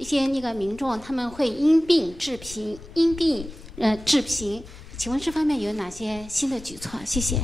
一些那个民众他们会因病致贫，因病呃致贫。请问这方面有哪些新的举措？谢谢。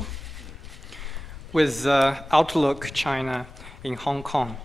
With uh, Outlook China in Hong Kong,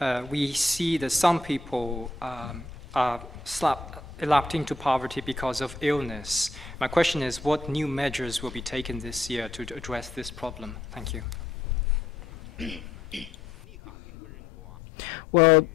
uh, we see that some people um, are slap, elapsed into poverty because of illness. My question is, what new measures will be taken this year to address this problem? Thank you. Well,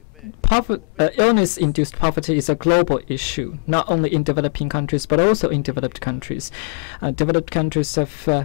uh, illness-induced poverty is a global issue, not only in developing countries but also in developed countries. Uh, developed countries have uh,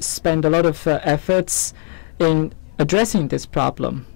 spent a lot of uh, efforts in addressing this problem.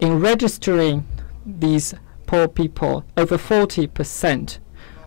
In registering these poor people, over 40%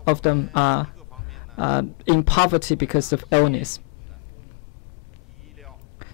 of them are uh, in poverty because of illness.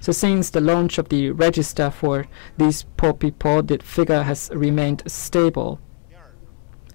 So since the launch of the register for these poor people, the figure has remained stable.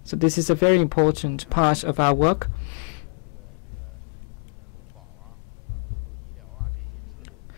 So this is a very important part of our work.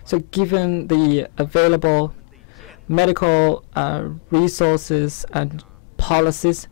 So given the available medical uh, resources and policies,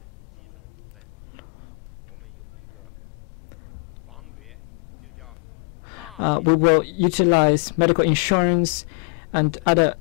uh, we will utilize medical insurance and other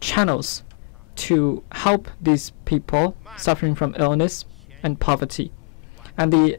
channels to help these people suffering from illness and poverty. And the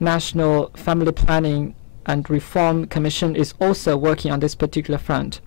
National Family Planning and Reform Commission is also working on this particular front.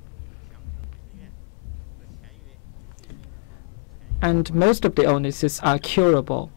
and most of the illnesses are curable.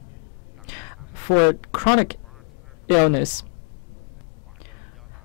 For chronic illness,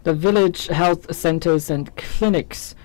the village health centers and clinics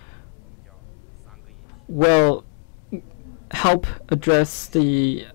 will help address the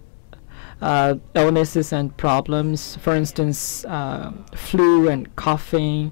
uh, illnesses and problems, for instance, uh, flu and coughing.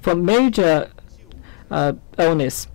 For major uh, illness,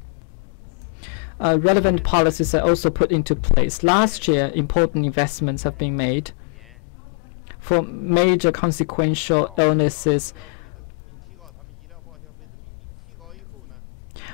uh, relevant policies are also put into place. Last year, important investments have been made for major consequential illnesses.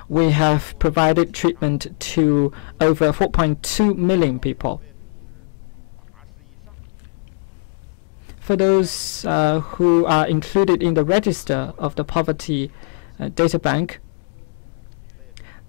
We have provided treatment to over 4.2 million people. For those uh, who are included in the register of the Poverty uh, Data Bank,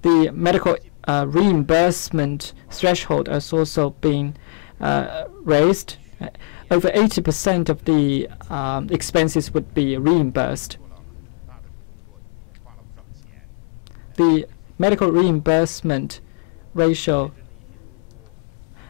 the medical uh, reimbursement threshold has also been uh, raised. Uh, over 80% of the um, expenses would be reimbursed. The medical reimbursement ratio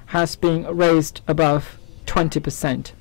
has been raised above 20%.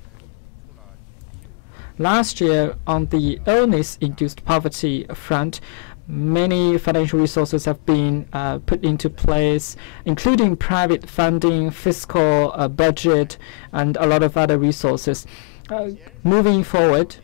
Last year, on the illness-induced poverty front, many financial resources have been uh, put into place, including private funding, fiscal uh, budget, and a lot of other resources. Uh, moving forward,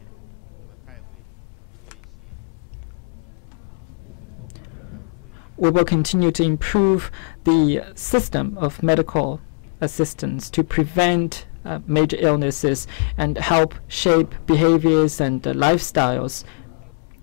we will continue to improve the system of medical assistance to prevent uh, major illnesses and help shape behaviors and uh, lifestyles.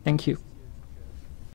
Thank you.